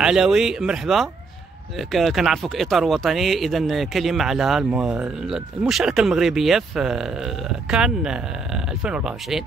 علوي مرحبا. ك- كنعرفوك إطار وطني اذا كلمة على الم- المشاركة المغربية في آه، كان آه، 2024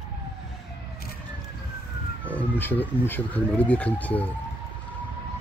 المشار- المشاركة المغربية كانت آه،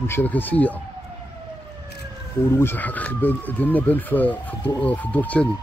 مشاركة سيئة. والوجه الحقيقي بان- ديالنا بان في في الدور, في الدور الثاني.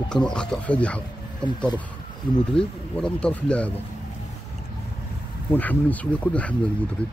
وكانوا أخطاء فادحة. لا من طرف المدرب ولا من طرف اللاعبة ونحمل المسؤولية كلنا نحملها المدرب.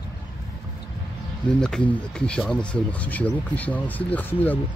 لأن كاين كاين شي عناصر ما خصهمش يلعبوا كاين شي عناصر اللي خصهم يلعبوا.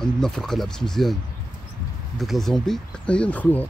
عندنا فرقة لعبت مزيان. ضد لا زومبي كنا هي ندخلوها.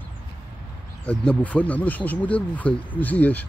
عندنا بوفال نعملو شونجمون ديال بوفال وزياش.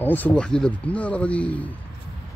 عنصر واحد الا بدلنا راه غادي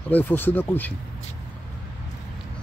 راه يفوص لنا كلشي.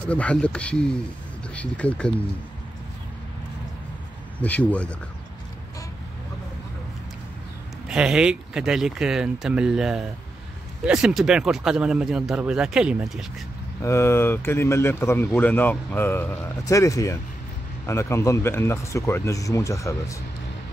على محل داكشي داكشي اللي كان كان ماشي هو هذاك. حيحي كذلك انت من الناس اللي متابعين كرة القدم أنا مدينة الدار البيضاء كلمة ديالك. آه، الكلمة اللي نقدر نقول أنا آه، تاريخيا. أنا كنظن بأن خصو يكون عندنا جوج منتخبات.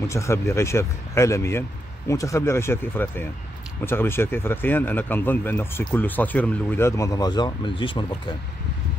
منتخب اللي غيشارك عالميا ومنتخب اللي غيشارك افريقيا. المنتخب اللي يشارك افريقيا أنا كنظن بأن خصو يكون له ساتير من الوداد من الرجاء من الجيش من بركان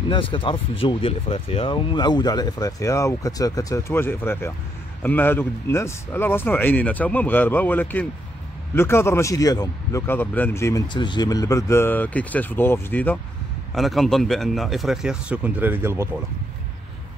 الناس كتعرف الجو ديال إفريقيا ومعودة على إفريقيا وكتواجه إفريقيا. أما هذوك الناس على رأسنا وعينينا تا هما مغاربة ولكن لو كادر ماشي ديالهم. لو كادر بنادم جاي من الثلج جاي من البرد آه، كيكتشف ظروف جديدة أنا كنظن بأن إفريقيا خصو يكون دراري ديال البطولة.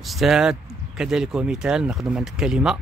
أستاذ كذلك ومثال نأخذ من عندك كلمة.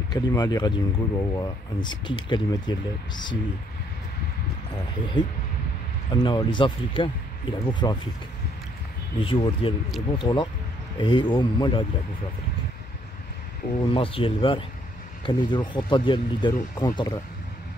الكلمة اللي غادي نقول هو نزكي الكلمة ديال السي حيحي أنه les Africains يلعبوا في l'Afrique. les joueurs ديال البطولة هي هما اللي غادي يلعبوا في l'Afrique. والماتش ديال البارح كانوا يديروا الخطة ديال اللي داروا contre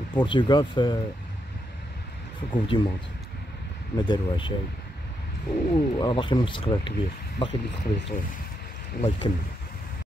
البرتغال في في coupe du monde ما داروهاش هاي وراه باقي المستقبل كبير باقي المستقبل طويل الله يكمل